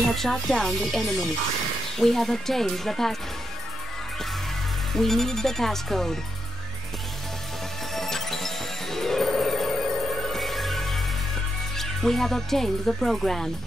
We have shot down the enemy. We have obtained the pass. We need the passcode. We have obtained the program.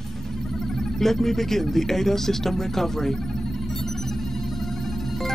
Let me begin the ADA system recovery.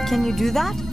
Can you do that?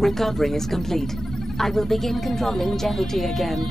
Recovery is complete. I will begin controlling Jehuti again.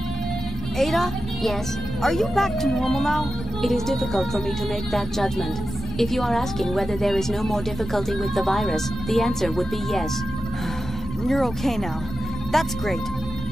Ada, Yes, are you back to normal now? it is difficult for me to make that judgment. If you are asking whether there is no more difficulty with the virus, the answer would be yes. You're okay now. That's great.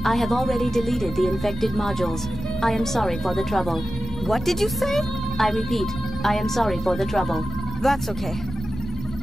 I have already deleted the infected modules. I am sorry for the trouble. What did you say? I repeat, I am sorry for the trouble. That's okay.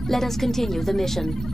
Let us continue the mission.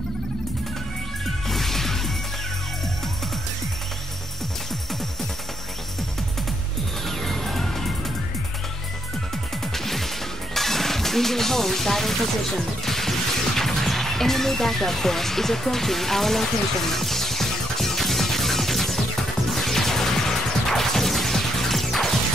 Will hold battle position. Enemy backup force is approaching our location.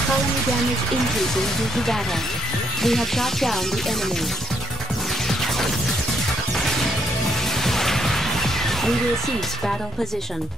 Colony damage increasing due to battle. We have shot down the enemy. We will cease battle position.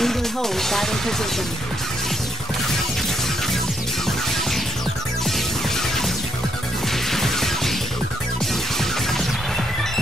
We will hold battle position.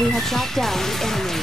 We have shot down the enemy.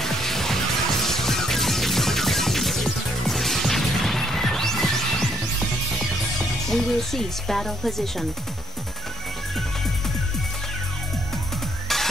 We will cease battle position.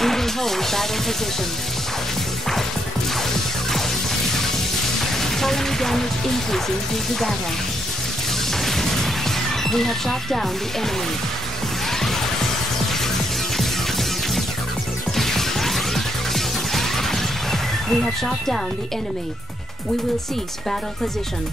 We will hold battle position. Colony damage increasing due to battle. We have shot down the enemy. We have shot down the enemy. We will cease battle position.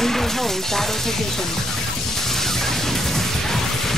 We will hold battle position.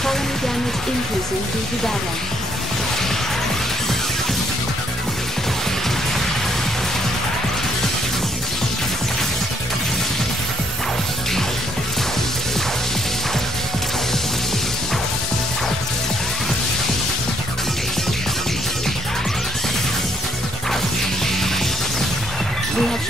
Colony damage increasing due to battle.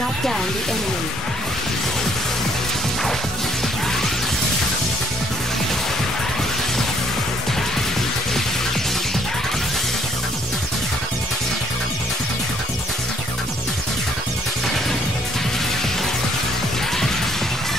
Shot down the enemy.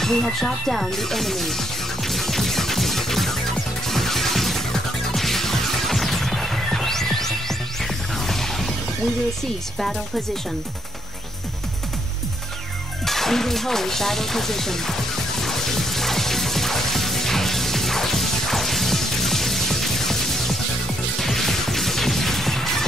We have shot down the enemy. We will cease battle position. We hold battle position.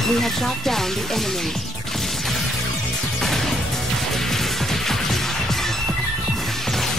We have shot down the enemy.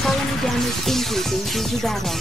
Colony damage increasing due to battle.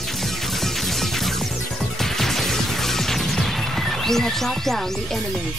We have shot down the enemy.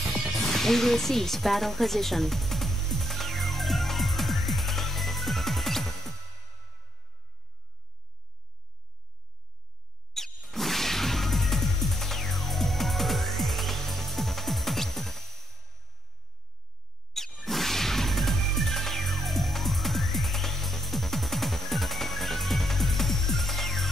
We will cease battle position.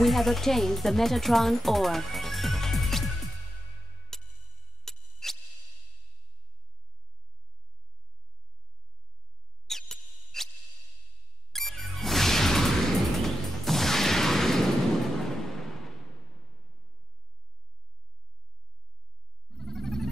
We have obtained the Metatron ore.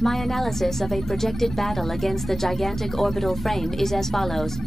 My analysis of a projected battle against the gigantic orbital frame is as follows.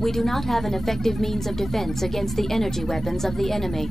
We do not have an effective means of defense against the energy weapons of the enemy.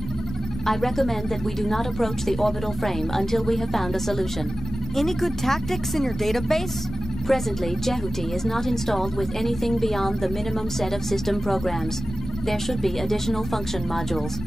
I recommend that we do not approach the orbital frame until we have found a solution. Any good tactics in your database? Presently, Jehuti is not installed with anything beyond the minimum set of system programs. There should be additional function modules.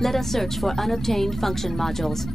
Let us search for unobtained function modules.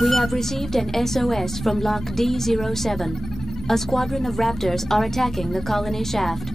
We have received an SOS from Block D07. A squadron of raptors are attacking the colony shaft.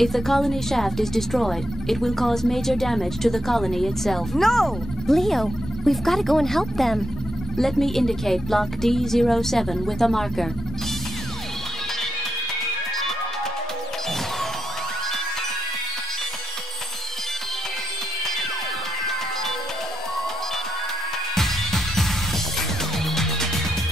If the colony shaft is destroyed, it will cause major damage to the colony itself. No! Leo, we've got to go and help them. Let me indicate Block D07 with a marker.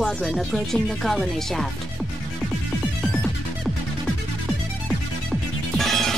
Squadron approaching the colony shaft.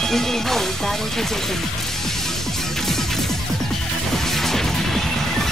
We will hold battle position.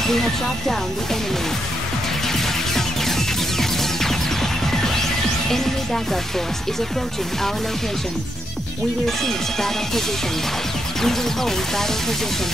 We have shot down the enemy. Enemy backup force is approaching our location. We will seize battle position. We will hold battle position.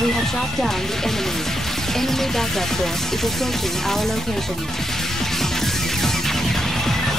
We have shot down the enemy. Enemy backup force is approaching our location.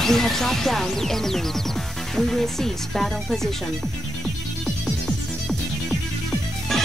We have shot down the enemy. We will cease battle position.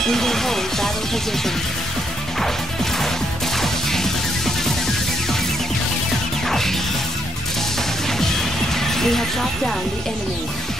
We will hold battle position. We have shot down the enemy.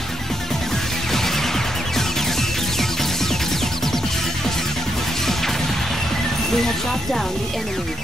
We have shot down the enemy.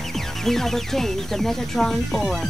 We have obtained the Metatron ore.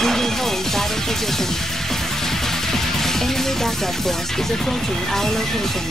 We will hold battle position. Enemy backup force is approaching our location.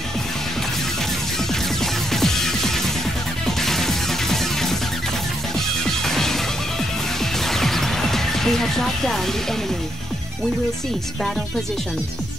We have shot down the enemy. We will cease battle position.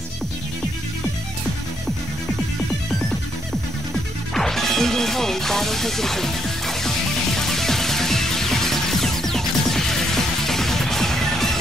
We will hold battle position.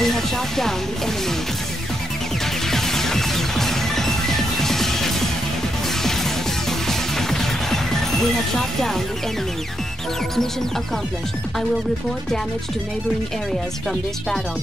We have shot down the enemy. We have shot down the enemy. Mission accomplished. I will report damage to neighboring areas from this battle.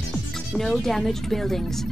No damaged buildings.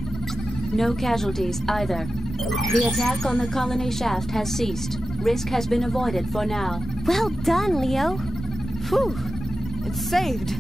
No casualties either. The attack on the colony shaft has ceased. Risk has been avoided for now. Well done, Leo. Whew! It's saved.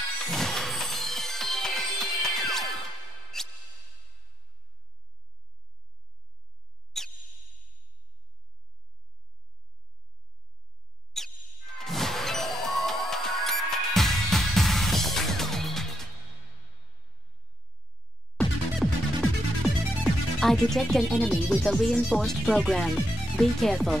I detect an enemy with a reinforced program. Be careful. We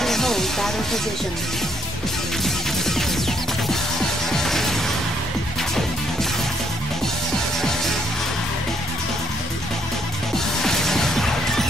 will hold battle position.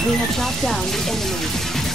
We have shot down the enemy.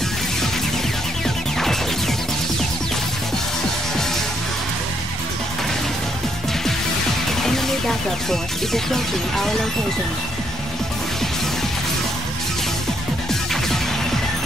Enemy backup force is approaching our location.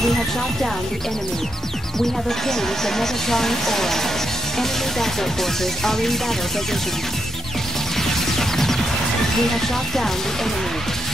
We have shot down the enemy. We have obtained the Metatron ore. Enemy backup forces are in battle position. We have shot down the enemy.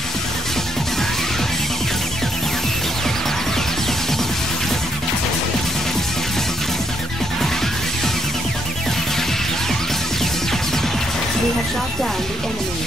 We have shot down the enemy.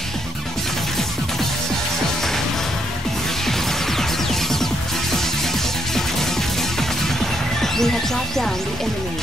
We have shot down the enemy.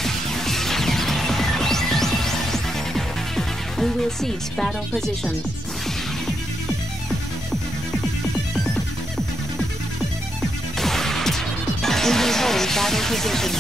We will seize battle position. We will hold battle position.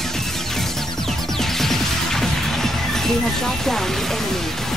We have shot down the enemy.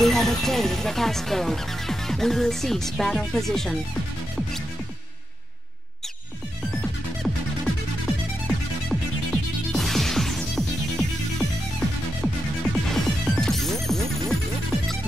We have obtained the passcode. We will cease battle position.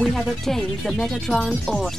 We have obtained the Metatron ore.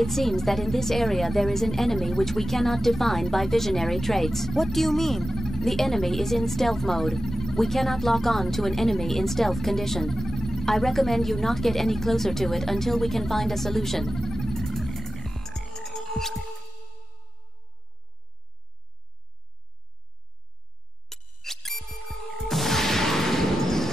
It seems that in this area there is an enemy which we cannot define by visionary traits. What do you mean? The enemy is in stealth mode. We cannot lock on to an enemy in stealth condition. I recommend you not get any closer to it until we can find a solution.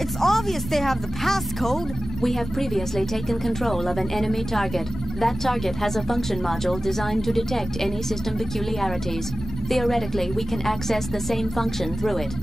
It's obvious they have the passcode. We have previously taken control of an enemy target. That target has a function module designed to detect any system peculiarities. Theoretically, we can access the same function through it.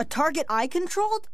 A target I controlled?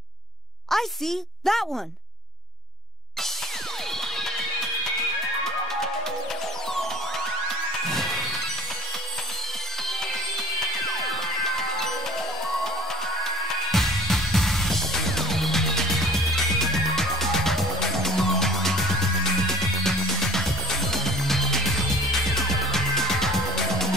I see, that one.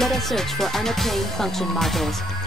Let us search for unobtained function modules.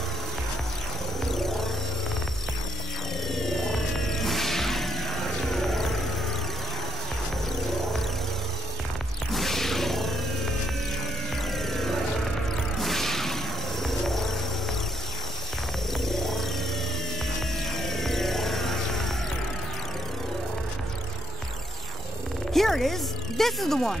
Here it is. This is the one.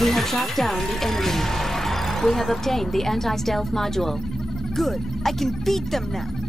We have shot down the enemy. We have obtained the anti-stealth module. Good. I can beat them now.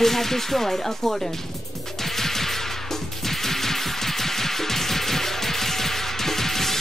We have destroyed a porter.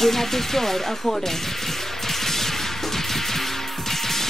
We have destroyed a porter.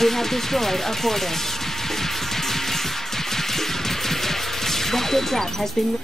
We have destroyed a porter. Vector trap has been...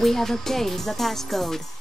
We have obtained the passcode.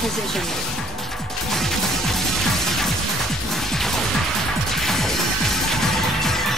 Position.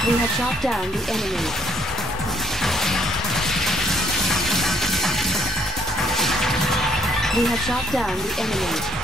We have shot down the enemy. We have shot down the enemy.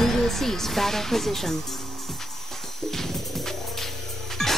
We will cease battle position.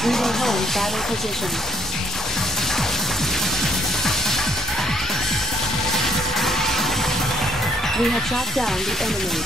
We will hold battle position. We have shot down the enemy.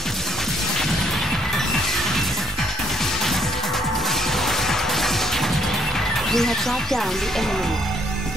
We have shot down the enemy.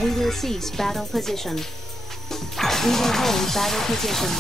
We will cease battle position. We will hold battle position.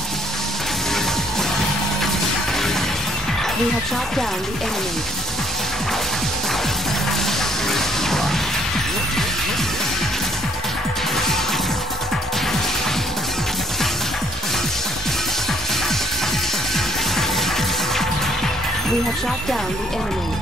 We have shot down the enemy. We have shot down the enemy.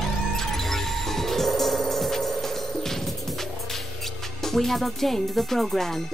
We have obtained the program.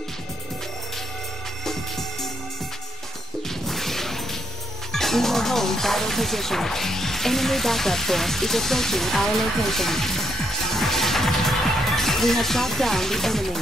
We will hold battle position. Enemy backup force is approaching our location. We have shot down the enemy.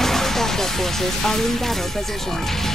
Enemy backup forces are in battle position.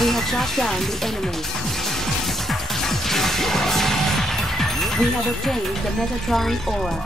We have shot down the enemy. We have obtained the Metatron ore.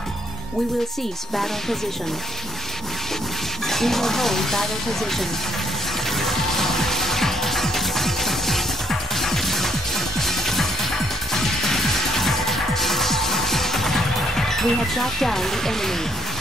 We will cease battle position. We will hold battle position. We have shot down the enemy.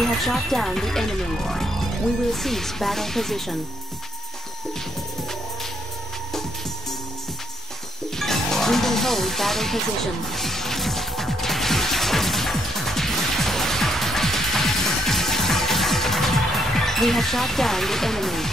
We have shot down the enemy. We will cease battle position. We will hold battle position. We have shot down the enemy.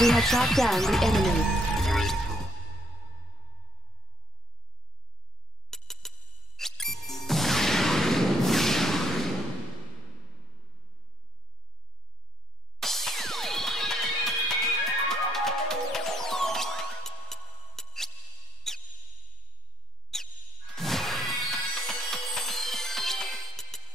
We have shot down the enemy.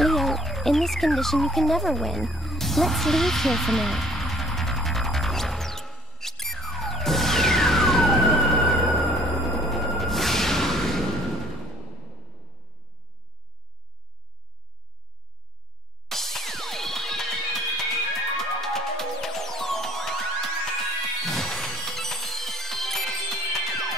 Leo, in this condition, you can never win. Let's leave here for now.